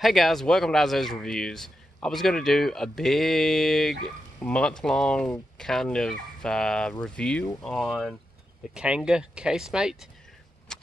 Hey guys, welcome to Isaiah's Reviews. I was going to do a big month-long kind of uh, review on the Kanga Kase Mate.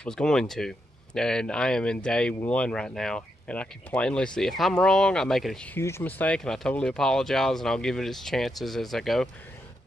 Was going to, and I am in day one right now, and I can plainly see if I'm wrong, I'm making a huge mistake, and I totally apologize, and I'll give it its chances as I go.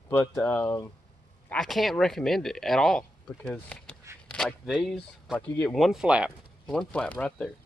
But um, I can't recommend it at all because, like these, like you get one flap, one flap right there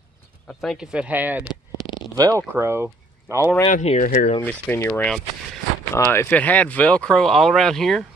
I think if it had Velcro all around here, here, let me spin you around. Uh, if it had Velcro all around here,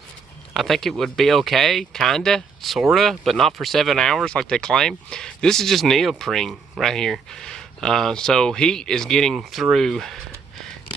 I think it would be okay, kinda, sorta, but not for seven hours like they claim. This is just neoprene right here. Uh, so heat is getting through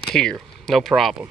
here, no problem.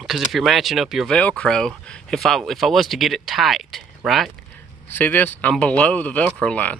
Because if you're matching up your Velcro, if I if I was to get it tight, right? See this? I'm below the Velcro line.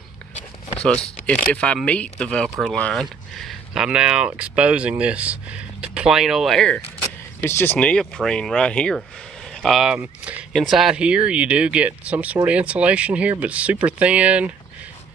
So if, if I meet the Velcro line, I'm now exposing this to plain old air. It's just neoprene right here. Um, inside here, you do get some sort of insulation here, but super thin.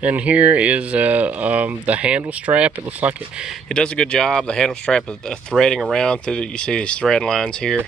And here is uh, um, the handle strap. It looks like it, it does a good job. The handle strap is uh, threading around through the, you see these thread lines here.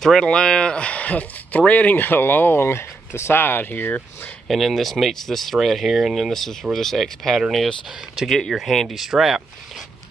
Thread line, threading along the side here and then this meets this thread here and then this is where this X pattern is to get your handy strap.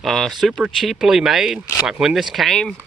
Uh, super cheaply made, like when this came,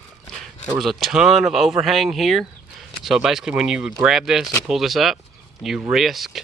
there was a ton of overhang here. So basically when you would grab this and pull this up, you risk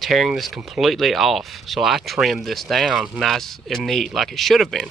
tearing this completely off. So I trimmed this down nice and neat like it should have been.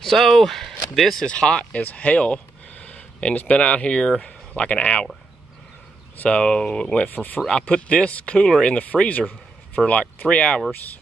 So this is hot as hell and it's been out here like an hour. So went from I put this cooler in the freezer for like three hours.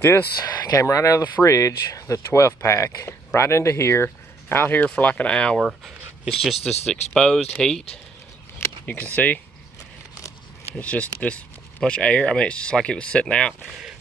This came right out of the fridge, the 12 pack, right into here, out here for like an hour. It's just this exposed heat. You can see. It's just this much air. I mean, it's just like it was sitting out.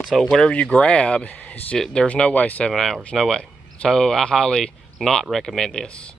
So whatever you grab, just, there's no way seven hours, no way. So I highly not recommend this.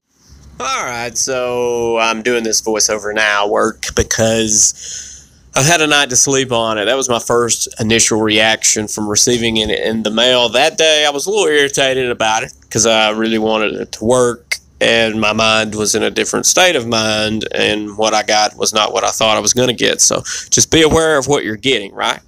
Alright, so I'm doing this voiceover now work because I've had a night to sleep on it. That was my first initial reaction from receiving it in the mail. That day I was a little irritated about it because I really wanted it to work and my mind was in a different state of mind and what I got was not what I thought I was going to get. So just be aware of what you're getting, right?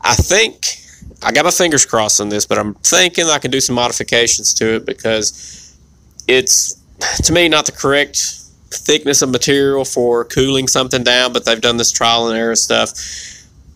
I think I got my fingers crossed on this, but I'm thinking I can do some modifications to it because it's to me, not the correct thickness of material for cooling something down, but they've done this trial and error stuff.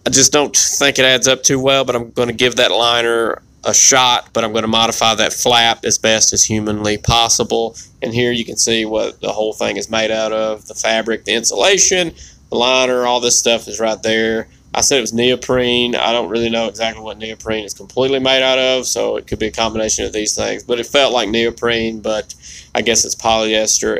I just don't think it adds up too well, but I'm going to give that liner a shot, but I'm going to modify that flap as best as humanly possible. And here you can see what the whole thing is made out of, the fabric, the insulation, the liner, all this stuff is right there. I said it was neoprene. I don't really know exactly what neoprene is completely made out of, so it could be a combination of these things. But it felt like neoprene, but I guess it's polyester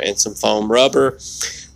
and some foam rubber.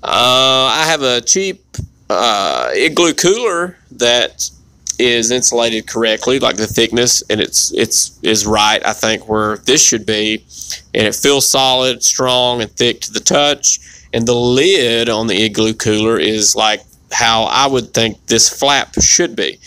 Uh, I have a cheap uh, igloo cooler that is insulated correctly, like the thickness, and it's it's is right. I think where this should be, and it feels solid, strong, and thick to the touch. And the lid on the igloo cooler is like how I would think this flap should be.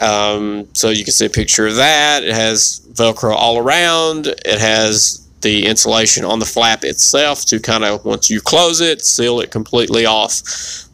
Um, so you can see a picture of that. It has Velcro all around. It has the insulation on the flap itself to kind of, once you close it, seal it completely off.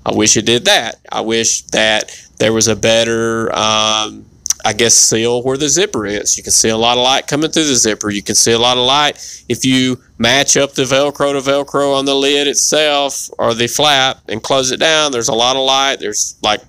I wish it did that. I wish that there was a better, um, I guess, seal where the zipper is. You can see a lot of light coming through the zipper. You can see a lot of light if you match up the Velcro to Velcro on the lid itself or the flap and close it down. There's a lot of light. There's like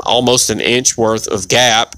almost an inch worth of gap,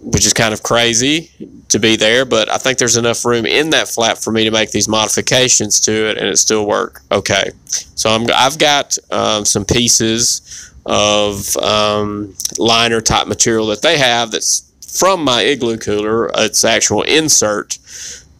which is kind of crazy to be there. But I think there's enough room in that flap for me to make these modifications to it and it still work okay. So I'm, I've got um, some pieces of um, liner type material that they have that's from my igloo cooler. It's actual insert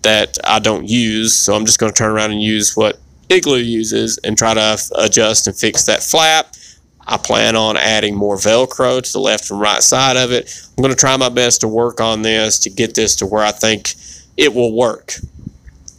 that I don't use. So I'm just going to turn around and use what Igloo uses and try to adjust and fix that flap. I plan on adding more Velcro to the left and right side of it. I'm going to try my best to work on this to get this to where I think it will work.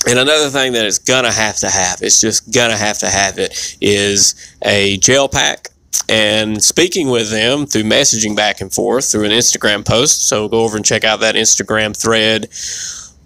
And another thing that it's going to have to have, it's just going to have to have it, is a gel pack and speaking with them through messaging back and forth through an Instagram post. So go over and check out that Instagram thread,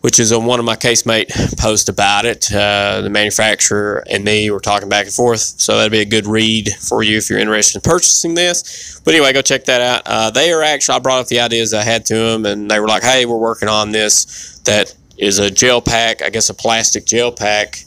which is on one of my Kase Mate posts about it. Uh, the manufacturer and me were talking back and forth. So that'd be a good read for you if you're interested in purchasing this. But anyway, go check that out. Uh, they are actually, I brought up the ideas I had to them, and they were like, hey, we're working on this. That is a gel pack, I guess a plastic gel pack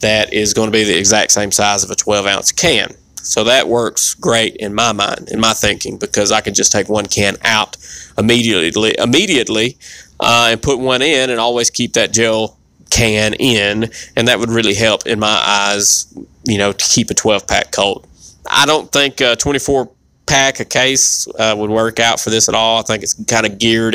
that is going to be the exact same size of a 12 ounce can. So that works great in my mind, in my thinking, because I can just take one can out immediately, immediately, uh, and put one in, and always keep that gel can in, and that would really help in my eyes, you know, to keep a 12 pack cold. I don't think a 24 pack a case uh, would work out for this at all. I think it's kind of geared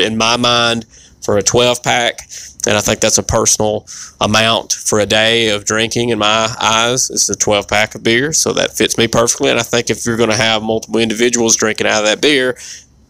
in my mind for a 12 pack and I think that's a personal amount for a day of drinking in my eyes. It's a 12 pack of beer, so that fits me perfectly. And I think if you're going to have multiple individuals drinking out of that beer,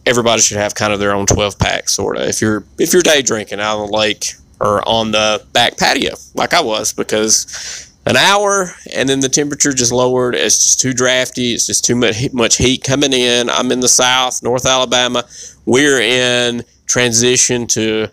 everybody should have kind of their own 12 pack, sort of. If you're if you're day drinking out on the lake or on the back patio, like I was, because an hour and then the temperature just lowered. It's just too drafty. It's just too much much heat coming in. I'm in the South, North Alabama. We're in transition to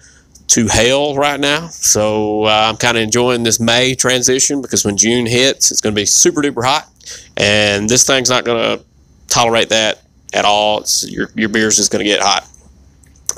to hell right now. So uh, I'm kind of enjoying this May transition because when June hits, it's going to be super duper hot, and this thing's not going to tolerate that at all. It's, your your beer's just going to get hot.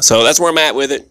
So that's where I'm at with it.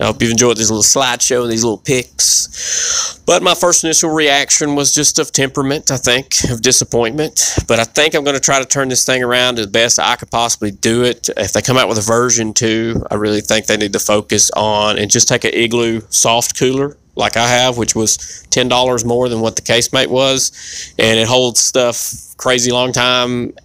I hope you've enjoyed this little slideshow and these little pics. But my first initial reaction was just of temperament, I think, of disappointment. But I think I'm going to try to turn this thing around as best I could possibly do it. If they come out with a version 2, I really think they need to focus on and just take an Igloo soft cooler like I have, which was $10 more than what the Kase Mate was. And it holds stuff crazy long time.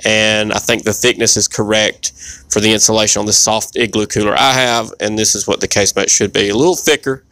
And I think the thickness is correct for the insulation on this soft igloo cooler I have. And this is what the Kase Mate should be a little thicker,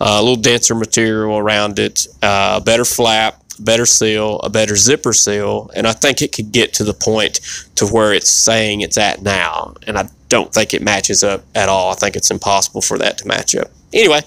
uh, a little denser material around it, uh, better flap. Better seal, a better zipper seal, and I think it could get to the point to where it's saying it's at now. And I don't think it matches up at all. I think it's impossible for that to match up. Anyway,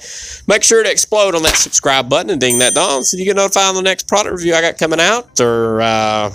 make sure to explode on that subscribe button and ding that dong so you get notified on the next product review I got coming out or uh,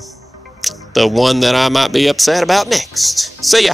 the one that I might be upset about next. See ya.